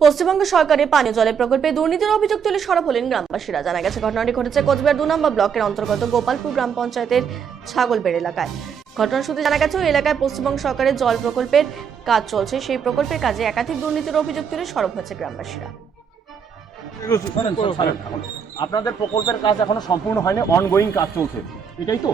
পশ্চিমবঙ্গ সরকারের পানীয় জলের প্রকল্পে দুর্নীতির অভিযোগ তুলে সরব হলেন গ্রামবাসীরা। জানা গেছে ঘটনাটি ঘটেছে কোচবিহার দু নম্বর ব্লকের অন্তর্গত গোপালপুর গ্রাম পঞ্চায়েতের ছাগলবেড় এলাকায়। ঘটনা সূত্রে জানা গেছে ওই এলাকায় পশ্চিমবঙ্গ সরকারের জল প্রকল্পের কাজ চলছে। সেই প্রকল্পের কাজে একাধিক দুর্নীতির অভিযোগ তুলে সরব হয়েছে গ্রামবাসীরা। আপনাদের প্রকল্পের কাজ এখনও সম্পূর্ণ হয়নি অনগোয়িং কাজ চলছে। এটাই তো?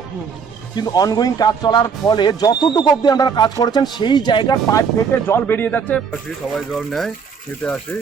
কিন্তু অনগোয়িং কাজ চলার ফলে যতটুকু অব্দি আপনারা কাজ করেছেন সেই জায়গার পাইপ ফেটে জল বেরিয়ে যাচ্ছে। সবাই জল নেয়। নিতে আসি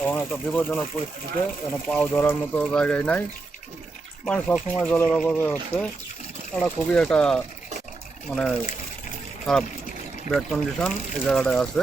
এবং একটা বিপজ্জনক পরিস্থিতিতে এখানে পাও ধরার মতো জায়গায় নাই। মানে সবসময় জলের অপচয় হচ্ছে। একটা খুবই একটা মানে খারাপ ব্যাড কন্ডিশন এই জায়গাটায় আছে।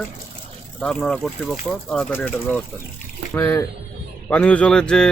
এটা আপনারা কর্তৃপক্ষ তাড়াতাড়ি এটার ব্যবস্থা মানে পানীয় জলের যে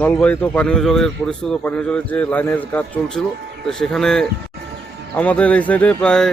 নলবাহিত পানীয় জলের পরিশ্রুত পানীয় জলের যে লাইনের কাজ চলছিল, তো সেখানে আমাদের এই সাইডে প্রায়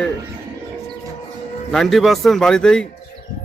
নাইনটি পার্সেন্ট বাড়িতেই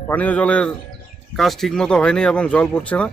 পানীয় জলের কাজ ঠিকমতো হয়নি এবং জল পড়ছে না।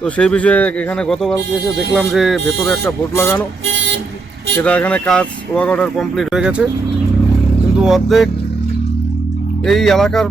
তো সেই বিষয়ে এখানে গতকালকে এসে দেখলাম যে ভেতরে একটা বোট লাগানো। সেটা এখানে কাজ ওয়ার্ক অর্ডার কমপ্লিট হয়ে গেছে। কিন্তু অর্ধেক এই এলাকার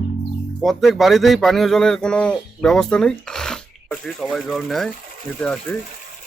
প্রত্যেক বাড়িতেই পানীয় জলের কোনো ব্যবস্থা নেই। সবাই জল নেয়, নিতে আসি।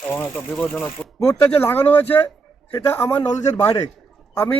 এবং একটা বিপজ্জনক বোর্ডটা যে লাগানো হয়েছে, সেটা আমার নলেজের বাইরে। আমি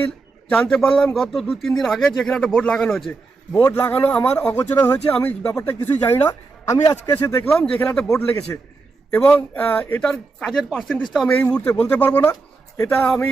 জানতে পারলাম গত দু তিন দিন আগে যে এখানে একটা বোর্ড লাগানো হয়েছে। বোর্ড লাগানো আমার অগোচরে হয়েছে, আমি ব্যাপারটা কিছুই জানি না। আমি আজকে এসে দেখলাম যে এখানে একটা বোর্ড লেগেছে। এবং এটার কাজের পার্সেন্টেজটা আমি এই মুহূর্তে বলতে পারব না। এটা আমি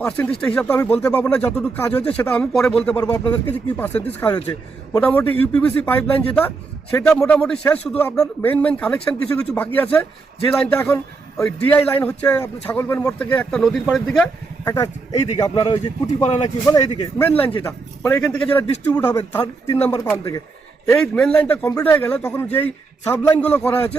পার্সেন্টেজটা হিসাবটা আমি বলতে পারব না, যতটুকু কাজ হয়েছে সেটা আমি পরে বলতে পারব আপনাদেরকে যে কী পার্সেন্টেজ কাজ হয়েছে। মোটামুটি ইউপিবিসি পাইপলাইন যেটা, সেটা মোটামুটি শেষ, শুধু আপনার মেন মেন কানেকশন কিছু কিছু বাকি আছে। যে লাইনটা এখন ওই ডিআই লাইন হচ্ছে আপনার ছাগলবেন মোড় থেকে একটা নদীর পাড়ের দিকে, একটা এই দিকে আপনার ওই যে কুটিপাড়া না কি বলে এইদিকে মেন লাইন যেটা। মানে এখান থেকে যেটা ডিস্ট্রিবিউট হবে থার্ড তিন নম্বর পাম্প থেকে। এই মেন লাইনটা কমপ্লিট হয়ে গেলে তখন যেই সাবলাইনগুলো করা হয়েছে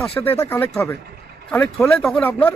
তার সাথে এটা কানেক্ট হবে। কানেক্ট হলে তখন আপনার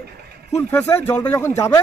ফুল ফেসে জলটা যখন যাবে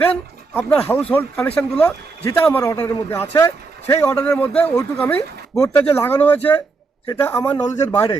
দেন আপনার হাউস হোল্ড কানেকশনগুলো যেটা আমার অর্ডারের মধ্যে আছে সেই অর্ডারের মধ্যে ওইটুকু আমি বোর্ডটা যে লাগানো হয়েছে সেটা আমার নলেজের বাইরে।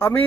আমি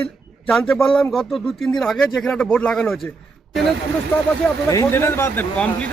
জানতে পারলাম গত দু তিন দিন আগে যে এখানে একটা বোর্ড লাগানো হয়েছে। ট্রেনের পুরো স্টপ আছে আপনারা কমপ্লিট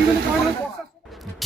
বিভিন্ন কারণে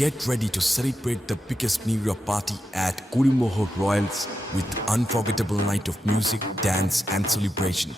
Get ready to celebrate the biggest New Year party at Kurimoho Royals with unforgettable night of music, dance and celebration.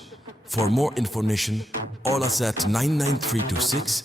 For more information, call us at 99326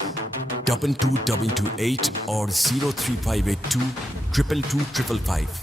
22228 or 03582 222 555.